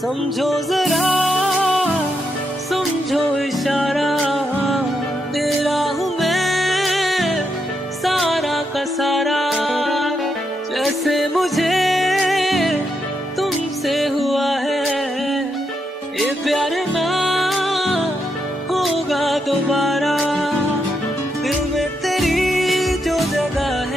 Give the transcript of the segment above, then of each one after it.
समझो जरा।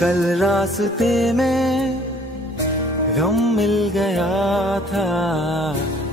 कल रास्ते में गम मिल गया था,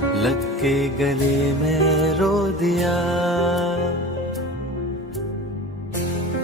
लग के गले में रो दिया।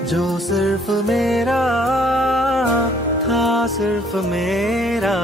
जो सिर्फ़ मेरा था, सिर्फ़ मेरा,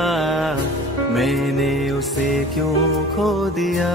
मैंने उसे क्यों खो दिया?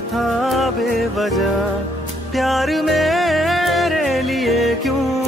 था बेवजह। प्यार मेरे लिए क्यों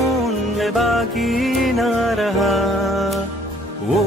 बाकी ना रहा? वो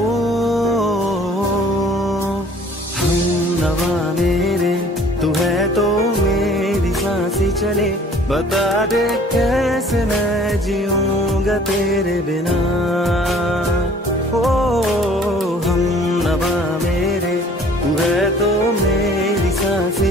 नवा मेरे, तू है तो मेरी सांसी चले। बता दे कैसे मैं जीऊँगा तेरे बिना?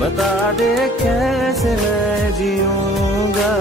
बता दे कैसे मैं जीऊँगा।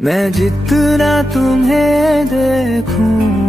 मैं जितना तुम्हें देखूँ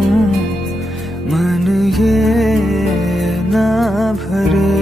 ये ना भरे।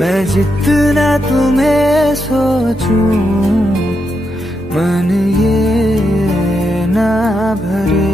मैं जितना तुम्हें सोचूं, मन ये ना भरे।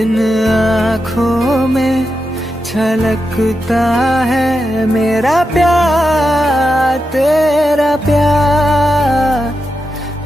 इन आँखों में छलकता है मेरा प्यार, तेरा प्यार।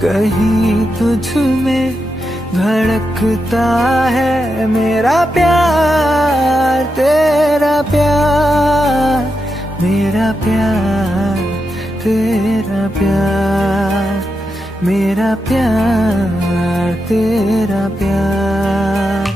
कहीं तुझ में धड़कता है मेरा प्यार, तेरा प्यार, मेरा प्यार, तेरा प्यार, मेरा प्यार, तेरा प्यार।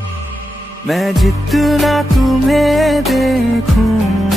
मैं जितना तुम्हें देखूँ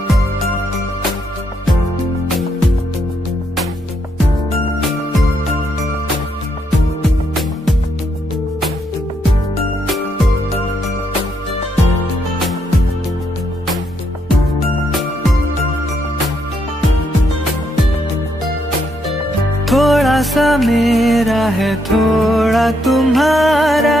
थोड़ा तुम्हारा,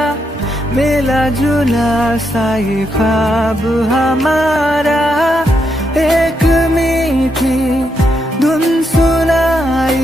मिला जुला सा ये ख्वाब हमारा। एक मीठी धुन सुनाई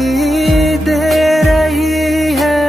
दे रही है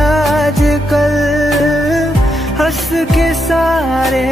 आजकल। हंस के सारे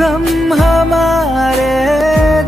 गम हमारे,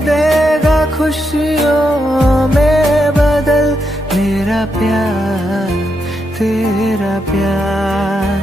देगा खुशियों में बदल मेरा प्यार। तेरा प्यार,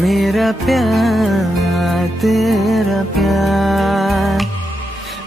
मेरा प्यार, तेरा प्यार।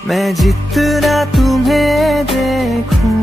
मैं जितना तुम्हें देखूँ,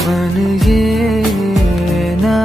मन ये ना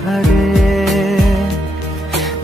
भरे।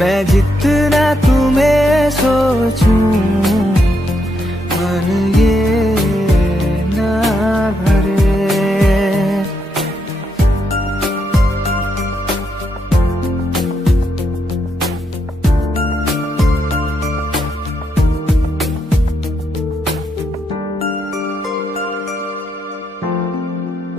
मैं जितना तुम्हें सोचूं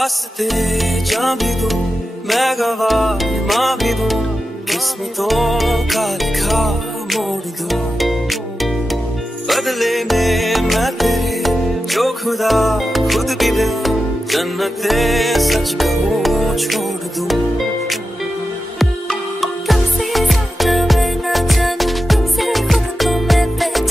वास्ते जा भी दू, मैं गवा माँ भी दू, किस्मतों का लिखा मोड़ दू। बदले में मैं तेरे, जो खुदा खुद भी दे, जन्नते सच कहूँ छोड़ दूँ।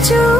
मुझे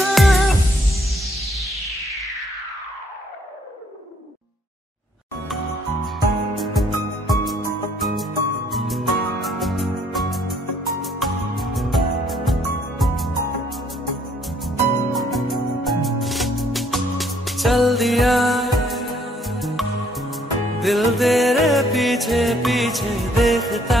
तेरे पीछे पीछे देखता।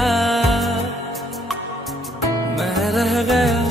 मैं रह गया,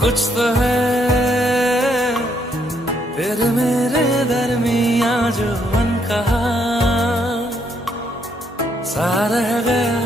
कुछ तो है। तेरे मेरे दरमिया जो मन कहा। सा रह गया,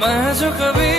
मैं जो कभी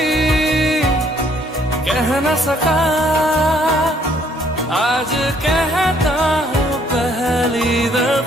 कह न सका। आज कहता हूँ पहली दफ़ा।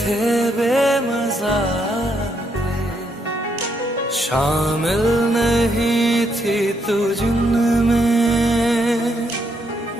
थे बेमजा शामिल नहीं थी तू जिनमें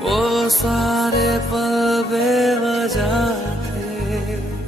वो सारे पल बेवजह थे।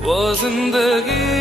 वो ज़िंदगी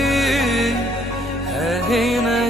है ही नहीं।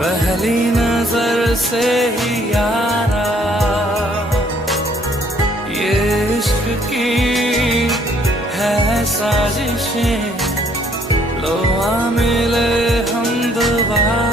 पहली नज़र से ही यारा। ये इश्क की है साजिशें लो आ मिले हम दोबारा।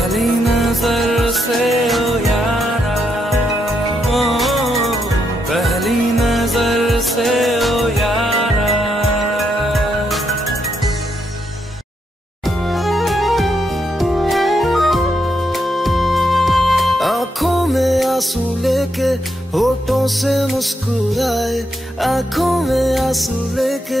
आँसू लेके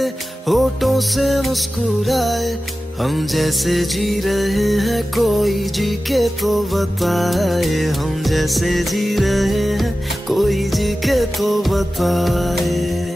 होठों से मुस्कुराए। हम जैसे जी रहे हैं, कोई जी के तो बताए। हम जैसे जी रहे हैं, कोई जी के तो बताए।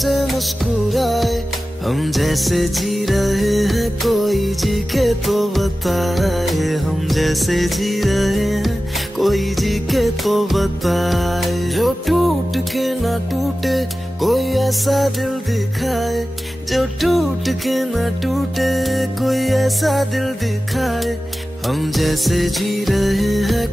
से मुस्कुराए। हम जैसे जी रहे हैं, कोई जी के तो बताए। हम जैसे जी रहे हैं, कोई जी के तो बताए। जो टूट के ना टूटे, कोई ऐसा दिल दिखाए। जो टूट के ना टूटे, कोई ऐसा दिल दिखाए। हम जैसे जी रहे हैं,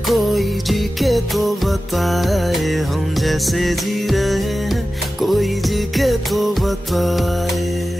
कोई जी के तो बताए। हम जैसे जी रहे हैं, कोई के तो बताए।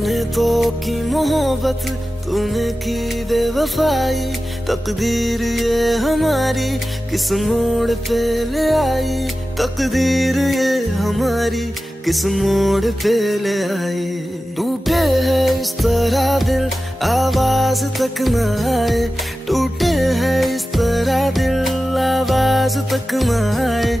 तो की मोहब्बत तूने की बेवफाई तकदीर ये हमारी किस मोड़ पे ले आई तकदीर ये हमारी? किस मोड़ पे ले आए टूटे है इस तरह दिल, आवाज़ तक न आए। टूटे है इस तरह दिल, आवाज़ तक न आए।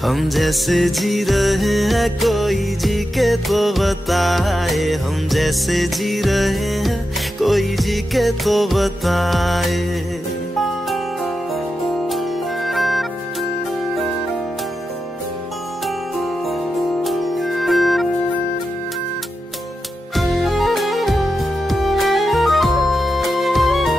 हम जैसे जी रहे हैं, कोई जी के तो बताए। हम जैसे जी रहे हैं, कोई जी के तो बताए।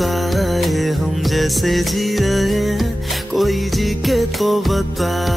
बताए हम जैसे जी रहे हैं। कोई जी के तो बताए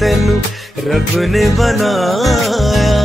ਤੈਨੂੰ ਰੱਬ ਨੇ ਬਣਾਇਆ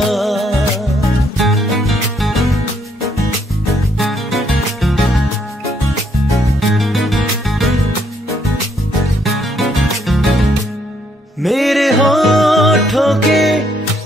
मेरे होठों के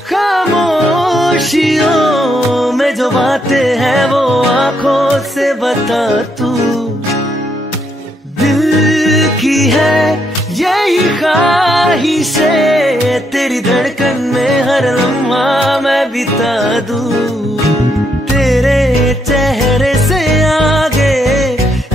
खामोशियों में जो बातें हैं वो आंखों से बता तू दिल की है यही ख्वाहिश है तेरी धड़कन में हर लम्हा मैं बिता दूँ। तेरे चेहरे से आगे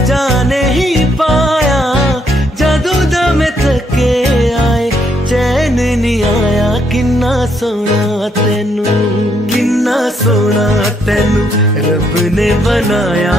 जाने ही पाया, जादू दम थके आए। चैन नहीं आया, किन्ना सोना तेनू, किन्ना सोना तेनू, रब ने बनाया।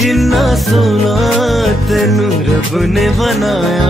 किन्ना सोना तेनू रब ने बनाया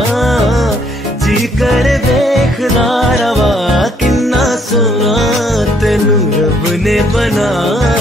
जी कर देखदा रवा किन्ना सोना तेनू रब ने बनाया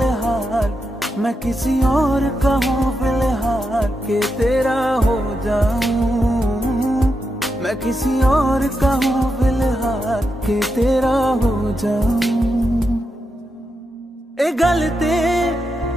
मैं किसी और का हूँ फ़िलहाल के तेरा हो जाऊँ। मैं किसी और का हूँ फ़िलहाल के तेरा हो जाऊँ। ए, गलते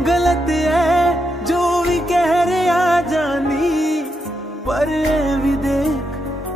गलत है, जो भी कह रहे आ जानी। पर भी देख,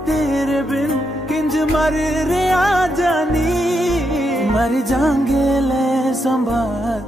तेरे बिन किंज मर रे आ जानी। मर जाएँगे ले संभाल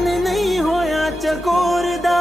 ਚੈਨ ਨਹੀਂ ਹੋਇਆ ਚਕੋਰ ਦਾ।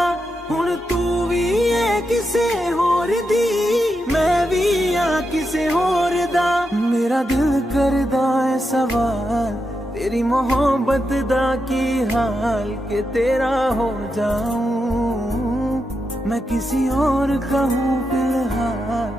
ਹੁਣ ਤੂੰ ਵੀ ਐ ਕਿਸੇ ਹੋਰ ਦੀ, ਮੈਂ ਵੀ ਆ ਕਿਸੇ ਹੋਰ ਦਾ। ਮੇਰਾ ਦਿਲ ਕਰਦਾ ਐ ਸਵਾਲ, ਤੇਰੀ ਮੁਹੱਬਤ ਦਾ ਕੀ ਹਾਲ? ਕਿ ਤੇਰਾ ਹੋ ਜਾਉਂ ਮੈਂ ਕਿਸੇ ਹੋਰ ਕਹੂੰ ਫਿਲਹਾਲ,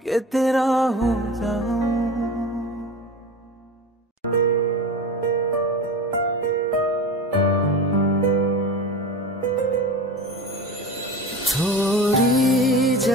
ਕਿ ਤੇਰਾ ਹੋ ਜਾਉਂ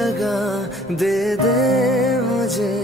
जगह दे दे मुझे।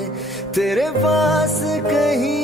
तेरे पास कहीं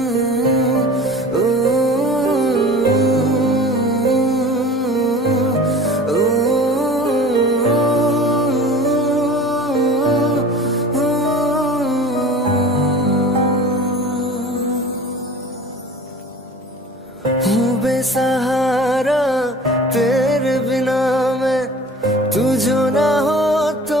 जो ना हो तो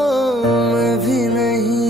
भी नहीं।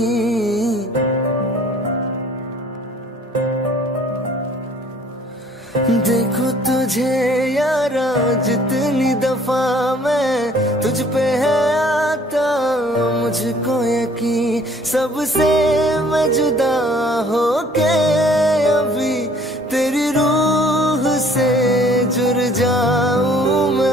देखो तुझे यारा जितनी दफ़ा मैं तुझ पे है आता, मुझको यकीन, सबसे मैं जुदा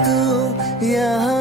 तू यहाँ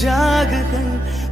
जाग गई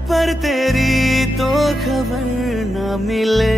पर तेरी तो खबर न मिले।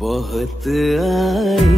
बहुत आई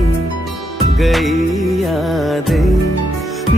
गई यादें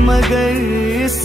मगर इस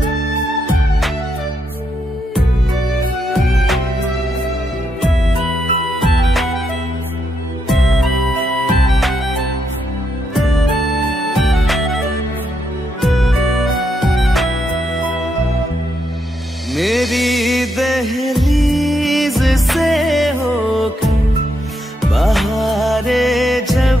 किनारे जब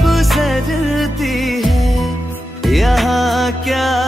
गुजरती है यहाँ क्या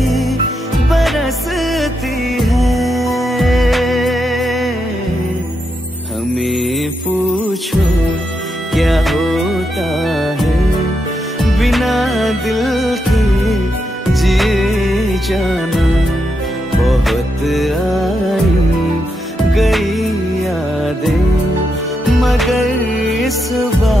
survive.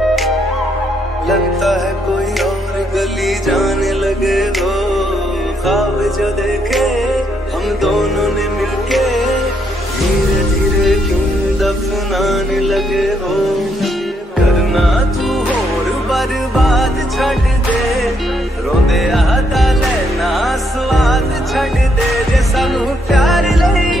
ਛੱਡ ਦੇ ਜੇ ਸਾਨੂੰ ਪਿਆਰ ਲਈ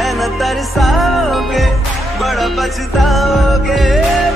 ਐ ਨਾ ਤਰਸਾਓਗੇ ਬੜਾ ਪਛਤਾਓਗੇ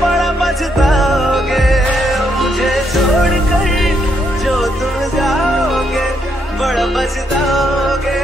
ਬੜਾ ਪਛਤਾਓਗੇ मुझे छोड़ कर जो तुम जाओगे बड़ा पछताओगे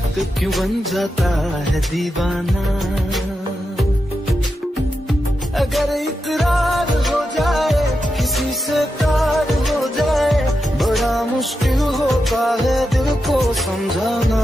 आशिक क्यों बन जाता है दीवाना? अगर इकरार हो जाए, किसी से प्यार हो जाए, बड़ा मुश्किल होता है दिल को समझाना।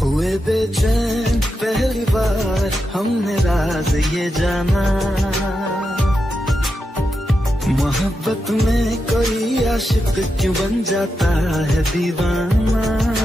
हुए बेचैन पहली बार हमने राज ये जाना। मोहब्बत में कोई आशिक क्यों बन जाता है दीवाना?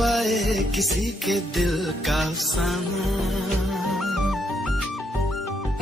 पाए किसी के दिल का अफसाना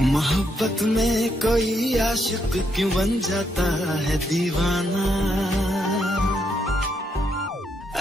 मोहब्बत में कोई आशिक क्यों बन जाता है दीवाना?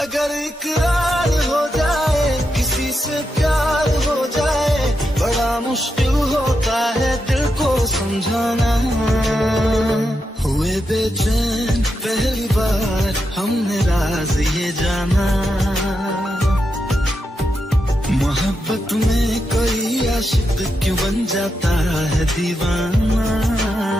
अगर इकरार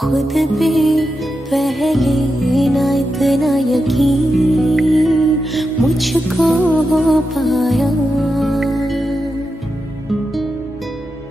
खुद भी पहले ना इतना यकीन मुझको हो पाया।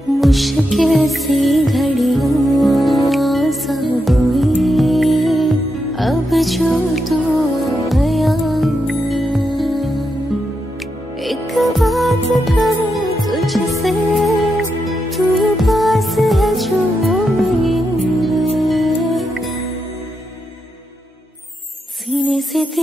मुश्किल सी घड़ियाँ सा हुई। अब जो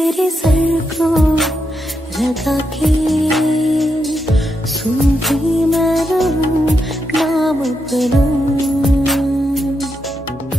तेरे सर को लगा के सूंधी मैं रहूँ नाम करूँ।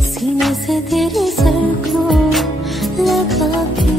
सीने से तेरे सर को लगा के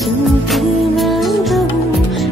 सूंधी मैं रहूँ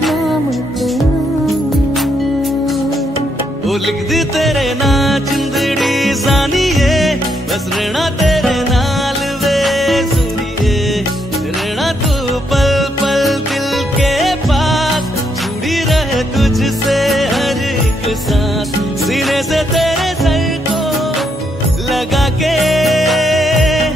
नाम करूँ। ओ लिख दी तेरे ना चिंदड़ी जानी है बस रहना तेरे